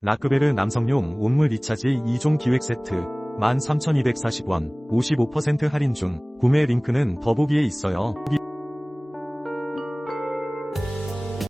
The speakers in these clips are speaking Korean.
라크베르 남성용 온물 리차지 2종 기획 세트 13,240원 55% 할인 중 구매 링크는 더보기에 있어요.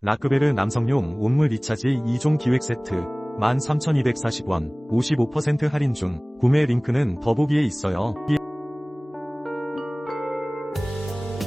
라크베르 남성용 온물 리차지 2종 기획 세트 13,240원 55% 할인 중 구매 링크는 더보기에 있어요.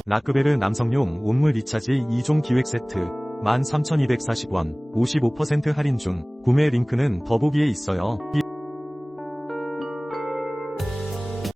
라크베르 남성용 온물 리차지 2종 기획 세트 13,240원 55% 할인 중 구매 링크는 더보기에 있어요.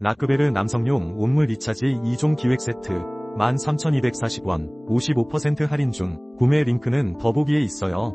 라크베르 남성용 온물 리차지 2종 기획 세트 13,240원 55% 할인 중 구매 링크는 더보기에 있어요.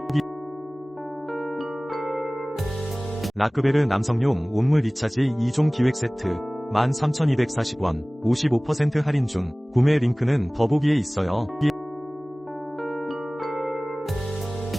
라크베르 남성용 온물 리차지 2종 기획 세트 13,240원 55% 할인 중 구매 링크는 더보기에 있어요.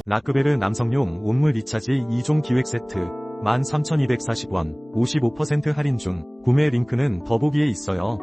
라크베르 남성용 온물 리차지 2종 기획 세트 13,240원 55% 할인 중 구매 링크는 더보기에 있어요.